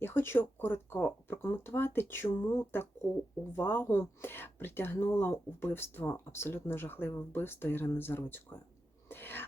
Я хочу коротко прокоментувати, чому таку увагу притягнуло вбивство, абсолютно жахливе вбивство Ірини Заруцької.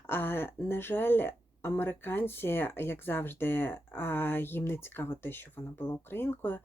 А, На жаль, американці, як завжди, їм не цікаво те, що вона була українкою.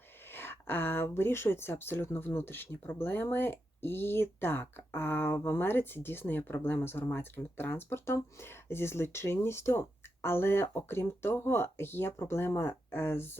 Вирішуються абсолютно внутрішні проблеми. І так, в Америці дійсно є проблеми з громадським транспортом, зі злочинністю, але окрім того, є проблема е, з,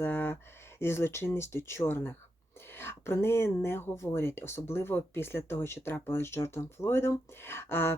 зі злочинністю чорних. Про неї не говорять, особливо після того, що трапилось з Джорджем Флойдом,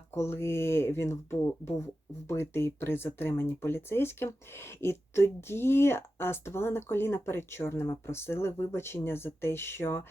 коли він був вбитий при затриманні поліцейським. І тоді ставали на коліна перед чорними, просили вибачення за те, що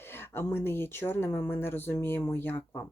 ми не є чорними, ми не розуміємо, як вам.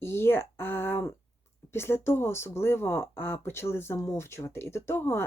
І після того особливо почали замовчувати. І до того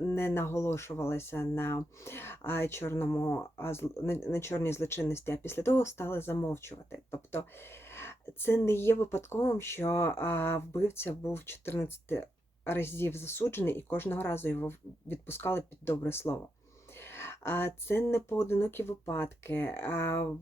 не наголошувалося на чорному, на, чорній злочинності, а після того стали замовчувати. Тобто це не є випадковим, що вбивця був 14 разів засуджений і кожного разу його відпускали під добре слово. Це не поодинокі випадки.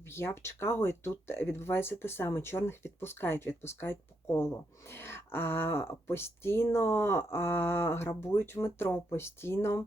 Я в Чикаго і тут відбувається те саме. Чорних відпускають, відпускають по А, Постійно грабують в метро, постійно.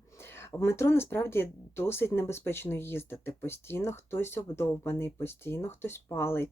В метро насправді досить небезпечно їздити. Постійно хтось обдовбаний, постійно хтось палить,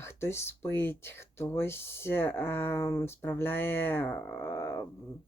хтось спить, хтось е, справляє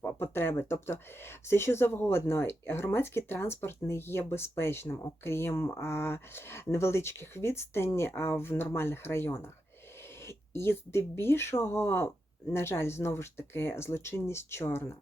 е, потреби. Тобто все, що завгодно. Громадський транспорт не є безпечним, окрім невеличких відстань в нормальних районах. І здебільшого, на жаль, знову ж таки, злочинність чорна.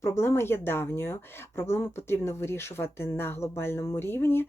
Проблема є давньою, проблему потрібно вирішувати на глобальному рівні.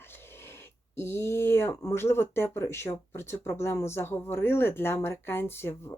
І, можливо, те, що про цю проблему заговорили для американців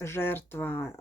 жертва,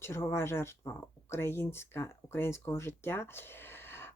чергова жертва українська, українського життя,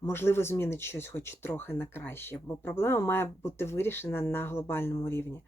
можливо, змінить щось хоч трохи на краще, бо проблема має бути вирішена на глобальному рівні.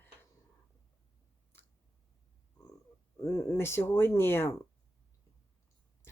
На сьогодні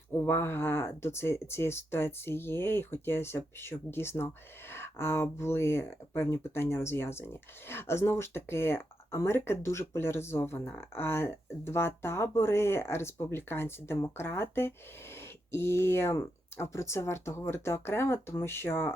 увага до цієї ситуації є, і хотілося б, щоб дійсно були певні питання розв'язані. Знову ж таки, Америка дуже поляризована. Два табори республіканці, демократи. І про це варто говорити окремо, тому що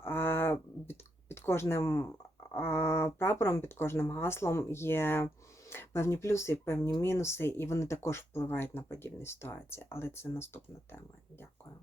під, кожним прапором, під кожним гаслом є певні плюси певні мінуси, і вони також впливають на подібні ситуації. Але це наступна тема. Дякую.